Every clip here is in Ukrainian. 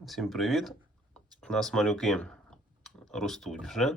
Всім привіт! У нас малюки ростуть вже.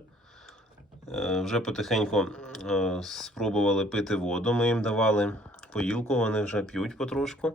Е, Вже потихеньку е, спробували пити воду. Ми їм давали поїлку, вони вже п'ють потрошку.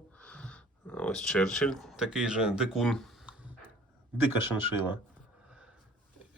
Ось Черчилль такий же дикун, дика шиншила.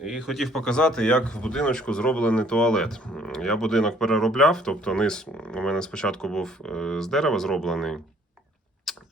І хотів показати, як в будиночку зроблений туалет. Я будинок переробляв, тобто низ у мене спочатку був е, з дерева зроблений.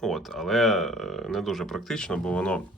От, але не дуже практично, бо воно,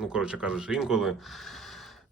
ну, коротше кажучи, інколи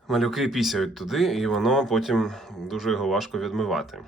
малюки пісяють туди, і воно потім дуже його важко відмивати.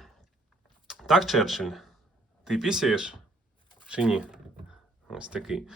Так, Черчилль? Ти пісяєш чи ні? Ось такий.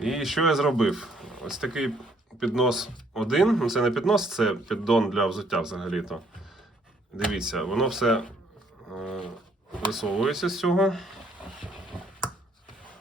І що я зробив? Ось такий піднос один. Ну, це не піднос, це піддон для взуття взагалі-то. Дивіться, воно все е, висовується з цього.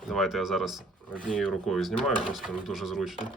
Давайте я зараз однією рукою знімаю, просто не дуже зручно.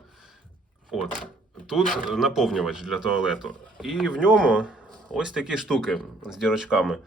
От. Тут наповнювач для туалету. І в ньому ось такі штуки з дірочками.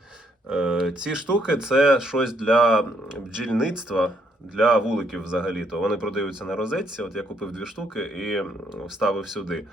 Е, ці штуки це щось для бджільництва, для вуликів взагалі-то. Вони продаються на розетці. От я купив дві штуки і вставив сюди.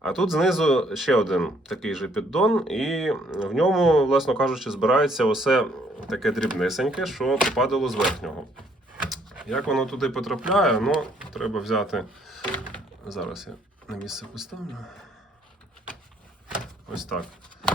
А тут знизу ще один такий же піддон, і в ньому, власно кажучи, збирається усе таке дрібнесеньке, що попадало з верхнього. Як воно туди потрапляє, ну, треба взяти. Зараз я на місце поставлю. Ось так. Е,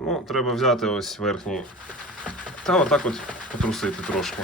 Ну, треба взяти ось верхній. Та отак от потрусити трошки.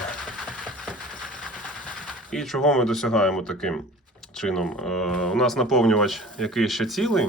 І чого ми досягаємо таким чином? Е, у нас наповнювач, який ще цілий,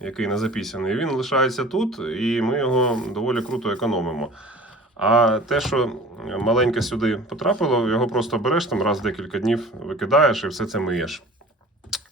який не запісяний, він лишається тут, і ми його доволі круто економимо. А те, що маленьке сюди потрапило, його просто береш там раз в декілька днів, викидаєш і все це миєш.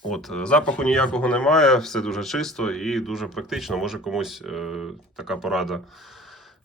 От, е, запаху ніякого немає, все дуже чисто і дуже практично. Може комусь е, така порада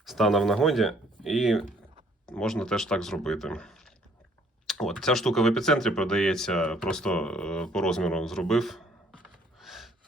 стане в нагоді, і можна теж так зробити. От, ця штука в епіцентрі продається, просто е, по розміру зробив,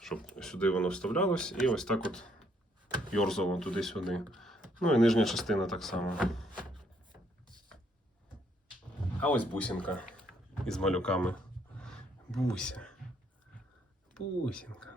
щоб сюди воно вставлялось, і ось так от йорзало туди-сюди. Ну і нижня частина так само. А ось бусинка із малюками. Буся. Бусинка.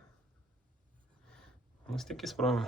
Ось такі справи.